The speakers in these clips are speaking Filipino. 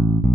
Mm-hmm.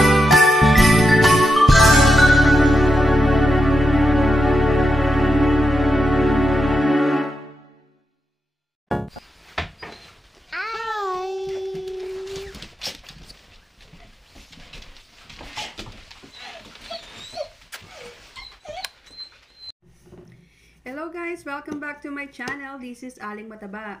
Hello guys! Welcome back to my channel. This is Aling Mataba.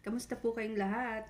Kamusta po kayong lahat?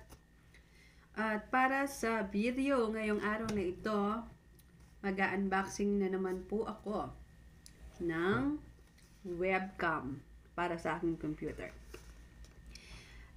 At para sa video ngayong araw na ito, mag-unboxing na naman po ako ng webcam para sa aking computer.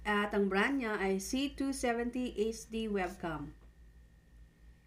At ang brand niya ay C270 HD webcam.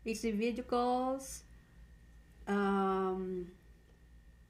HD video calls um,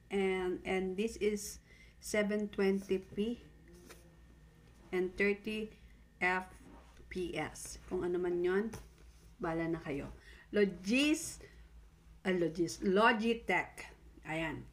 and and this is 720p and 30 fps. Kung ano man yon, bala na kayo. Logis, uh, Logis, Logitech. Ayan.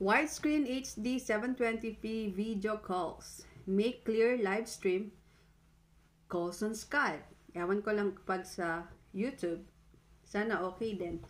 Widescreen HD 720p video calls. Make clear live stream calls on Skype. Ewan ko lang pag sa YouTube. Sana okay din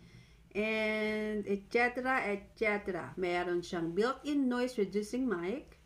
and etc. etc. Meron siyang built-in noise reducing mic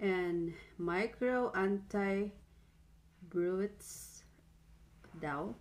and micro anti bruits daw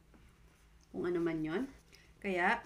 kung ano man yon kaya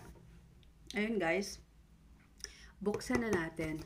ayun guys buksan na natin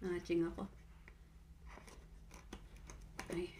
Naching ako. Ay.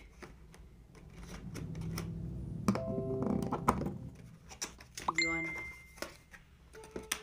Yon.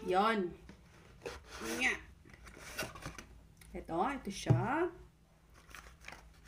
Yon. Nya. Ito, ito siya.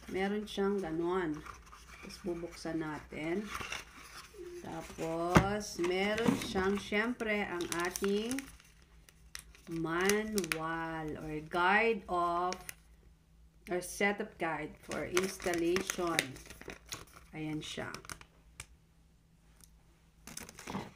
Meron siyang ganon. Tapos bubuksan natin. Tapos, meron siyang, syempre, ang ating manual or guide of or setup guide for installation. Ayan siya.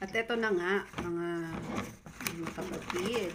At ito na nga, mga, mga kapatid.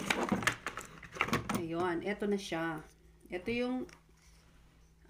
Ayun, ito na siya. Ito yung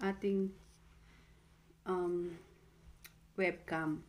ating um, webcam.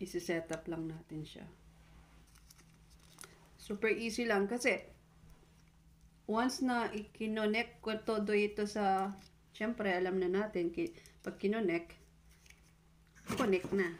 Isi-set up lang natin siya. Super easy lang kasi once na i-connect ko todo ito sa syempre alam na natin pag kinonek connect na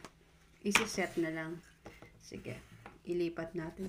isi-set na lang sige ilipat natin.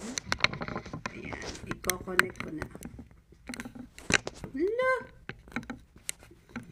Ayan i-connect ko na. Hala!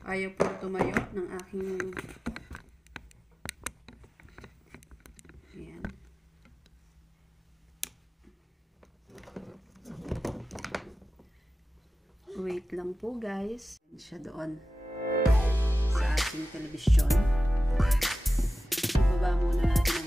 ayaw po tumayo ng aking ayan. Wait lang po guys. Siya doon. Sa ating telebisyon. Ibaba muna natin ang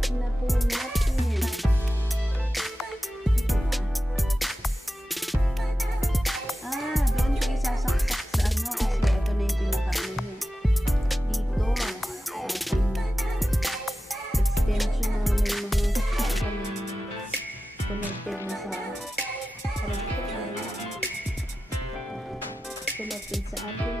connected sa ating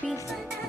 PC or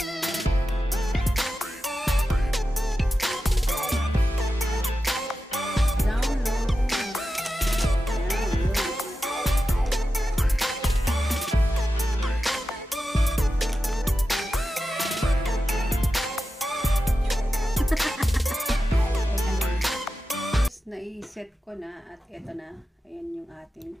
nai-set ko na at eto na. Ayan yung ating,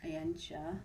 ayan siya.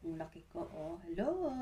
Ang laki ko, oh. Hello!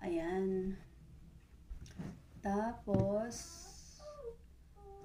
Ayan. Tapos,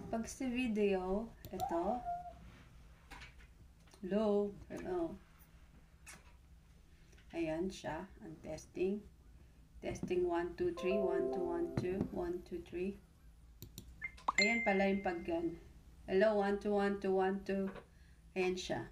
pag sa video, ito. Hello. Hello. Ayan siya. Ang testing. Testing 1, 2, 3. 1, 2, 1, 2. 1, 2, 3. Ayan pala yung paggan. Hello, 1, 2, 1, 2, 1, 2. Ayan siya.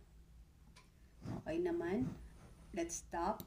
Okay naman. Let's stop.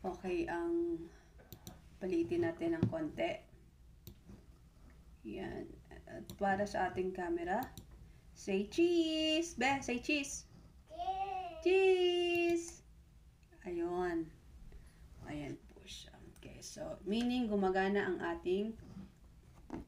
Okay, ang palitin natin ng konti. Yan. At para sa ating camera, say cheese! Be, say cheese! Cheese! Ayun. Ayan po siya. Okay, so, meaning gumagana ang ating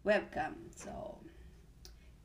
webcam. So,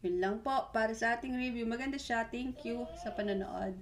yun lang po para sa ating review. Maganda siya. Thank you sa panonood.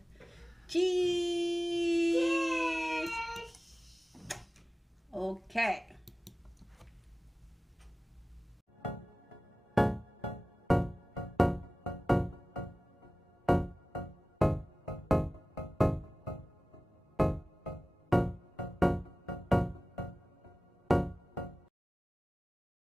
Cheese! Okay.